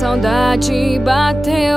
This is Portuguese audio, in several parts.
saudade bateu.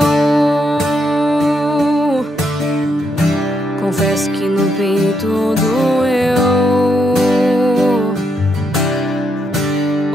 Confesso que no peito doeu.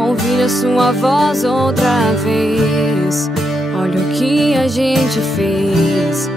Ouvir a sua voz outra vez. Olha o que a gente fez.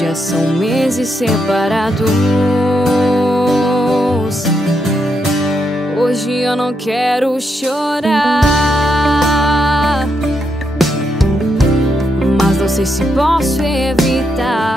Já são meses separados. Hoje eu não quero chorar. Sei se posso evitar.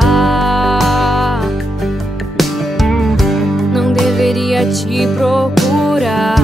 Não deveria te procurar.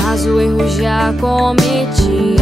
Mas o erro já cometi.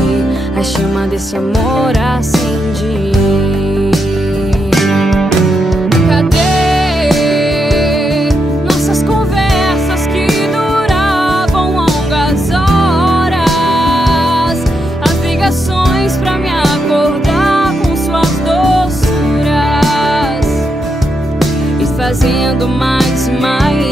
A chama desse amor acendi.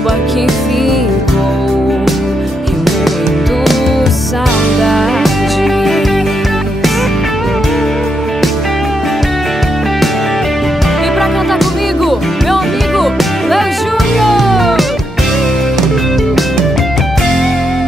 A boba que ficou remoendo saudades. Vem pra cantar comigo, meu amigo Léo Júnior.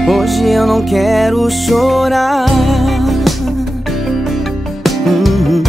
Hoje eu não quero chorar. Hum,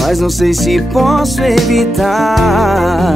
Mas não sei se posso evitar.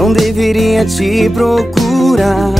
Não deveria te procurar.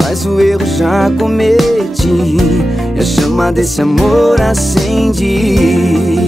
Mas o erro já cometi. E a chama desse amor acendi.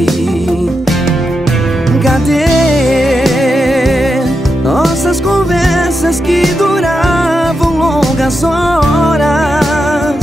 Cadê nossas conversas que duravam longas horas?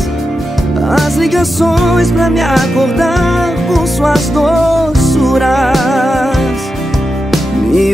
As ligações pra me acordar com suas doçuras,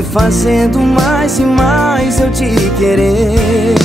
fazendo mais e mais eu te querer.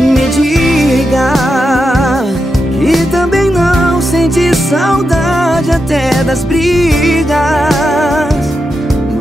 Me diga que também não sente saudade até das brigas.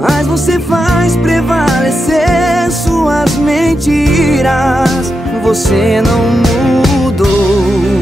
Mas você faz prevalecer suas mentiras. Você não mudou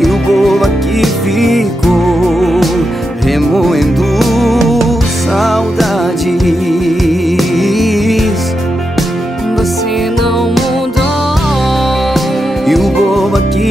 e o bobo aqui ficou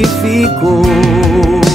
ficou.